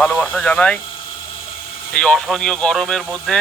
ভালোবাসা জানাই এই অসহনীয় গরমের মধ্যে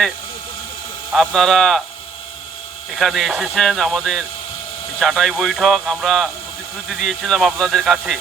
আপনারা এখানে এসেছেন, আমাদের চাটাই বৈঠক আমরা প্রতিশ্রুতি দিয়েছিলাম আপনাদের কাছে।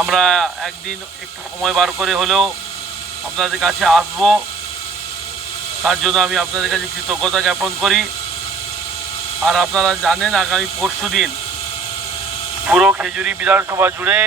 আমরা একদিন একটু সময় বার করে হলেও আপনাদের কাছে আসব। তার জন্য আমি আপনাদের কাছে কৃতজ্ঞতা জ্ঞাপন করি। আর আপনারা জানেন আগামী পরশু দিন পুরো খেজুরি বিধানসভা জুড়ে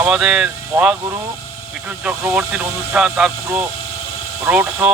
আমাদের মহাগুরু মিঠুন চক্রবর্তীর অনুষ্ঠান, তার পুরো রোড শো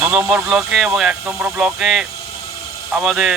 দু নম্বর ব্লকে এবং এক নম্বর ব্লকে আমাদের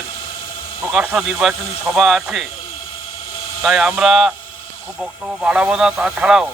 প্রকাশ্য নির্বাচনী সভা আছে। তাই আমরা খুব বক্তব্য বাড়াবো না। তাছাড়াও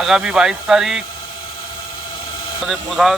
আগামী বাইশ তারিখ আমাদের প্রধান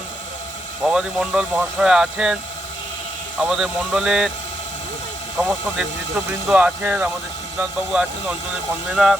ভবানী মণ্ডল মহাশয় আছেন। আমাদের মণ্ডলের সমস্ত নেতৃত্ববৃন্দ আছেন, আমাদের শিবনাথবাবু আছেন, অঞ্চলের কনভেনার,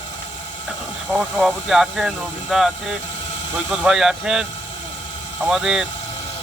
সহসভাপতি আছেন রবীন্দ্রা আছে, সৈকত ভাই আছেন, আমাদের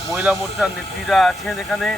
মহিলা মোর্চার নেত্রীরা আছেন এখানে।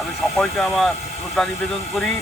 আমি সকলকে আমার শ্রদ্ধা নিবেদন করি।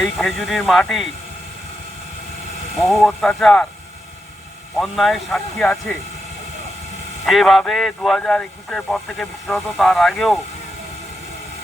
এই খেজুরির মাটি, বহু অত্যাচার অন্যায় সাক্ষী আছে। যেভাবে দু হাজার একুশের পর থেকে বিশ্বত তার আগেও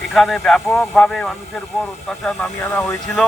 এখানে ব্যাপকভাবে মানুষের উপর অত্যাচার নামিয়ে আনা হয়েছিল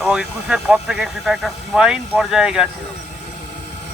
এবং একুশের পর থেকে সেটা একটা সীমাহীন পর্যায়ে গেছিল।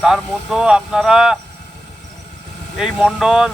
তার মধ্যেও আপনারা এই মণ্ডল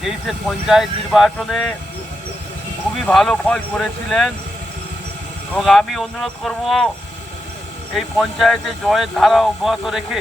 তেইশের পঞ্চায়েত নির্বাচনে খুবই ভালো ফল করেছিলেন এবং আমি অনুরোধ করব এই পঞ্চায়েতে জয়ের ধারা অব্যাহত রেখে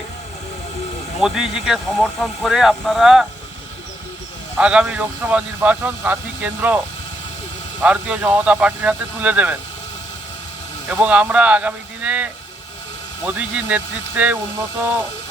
মোদিজিকে সমর্থন করে আপনারা আগামী লোকসভা নির্বাচন কাঁথি কেন্দ্র ভারতীয় জনতা পার্টির হাতে তুলে দেবেন। এবং আমরা আগামী দিনে মোদিজির নেতৃত্বে উন্নত,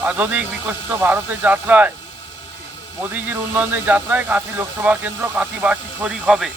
আধুনিক, বিকশিত ভারতের যাত্রায়, মোদিজির উন্নয়নের যাত্রায় কাঁথি লোকসভা কেন্দ্র কাঁথিবাসী শরিক হবে।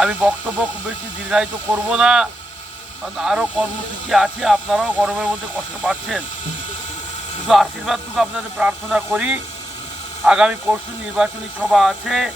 আমি বক্তব্য খুব বেশি দীর্ঘায়িত করব না, কারণ আরও কর্মসূচি আছে, আপনারাও গরমের মধ্যে কষ্ট পাচ্ছেন। শুধু আশীর্বাদটুকু আপনাদের প্রার্থনা করি। আগামী পরশু নির্বাচনী সভা আছে।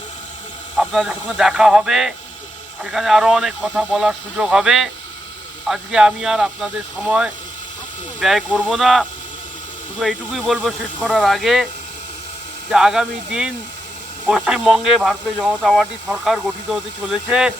আপনাদের সঙ্গে দেখা হবে। সেখানে আরও অনেক কথা বলার সুযোগ হবে। আজকে আমি আর আপনাদের সময় ব্যয় করব না। শুধু এইটুকুই বলব শেষ করার আগে যে আগামী দিন পশ্চিমবঙ্গে ভারতীয় জনতা পার্টি সরকার গঠিত হতে চলেছে।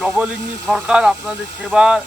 ডবল ইঞ্জিন সরকার আপনাদের সেবা,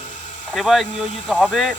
সেবায় নিয়োজিত হবে।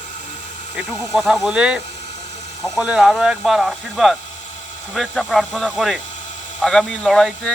এটুকু কথা বলে সকলের আরও একবার আশীর্বাদ। শুভেচ্ছা প্রার্থনা করে আগামী লড়াইতে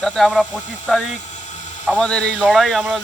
যাতে আমরা পঁচিশ তারিখ আমাদের এই লড়াই আমরা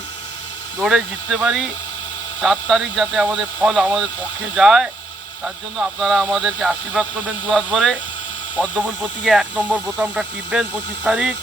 লড়ে জিততে পারি চার তারিখ যাতে আমাদের ফল আমাদের পক্ষে যায়, তার জন্য আপনারা আমাদেরকে আশীর্বাদ করবেন দুহাত ভরে। পদ্মফুল প্রতীকে এক নম্বর বোতামটা টিপবেন পঁচিশ তারিখ।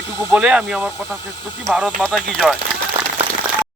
এটুকু বলে আমি আমার কথা শেষ করছি। ভারত মাতা কি জয়।